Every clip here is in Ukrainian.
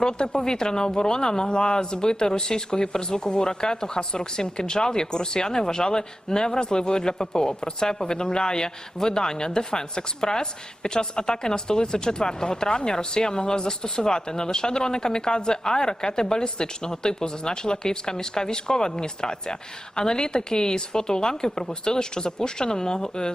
Протиповітряна оборона могла збити російську гіперзвукову ракету Х-47 «Кинджал», яку росіяни вважали невразливою для ППО. Про це повідомляє видання Defense Express. Під час атаки на столицю 4 травня Росія могла застосувати не лише дрони камікадзе, а й ракети балістичного типу, зазначила Київська міська військова адміністрація. Аналітики із фотоуламків припустили, що запущеним е,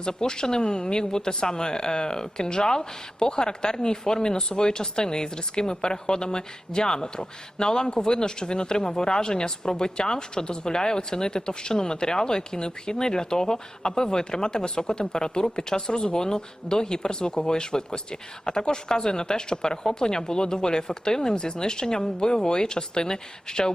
запущеним міг бути саме е, «Кинджал» по характерній формі носової частини із різкими переходами діаметру. На уламку видно, що він отримав ураження з пробиттям, що дозволяє оцінити товщину матеріалу, який необхідний для того, аби витримати високу температуру під час розгону до гіперзвукової швидкості. А також вказує на те, що перехоплення було доволі ефективним зі знищенням бойової частини ще у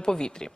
повітрі.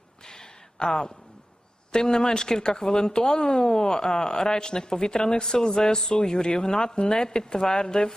Тим не менш, кілька хвилин тому речник повітряних сил ЗСУ Юрій Гнат не підтвердив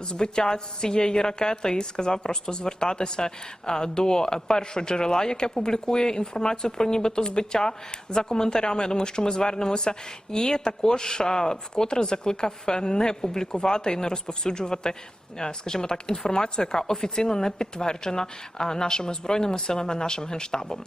збиття цієї ракети і сказав просто звертатися е, до першого джерела, яке публікує інформацію про нібито збиття за коментарями. Я думаю, що ми звернемося. І також е, вкотре закликав не публікувати і не розповсюджувати, е, скажімо так, інформацію, яка офіційно не підтверджена е, нашими збройними силами, нашим генштабом.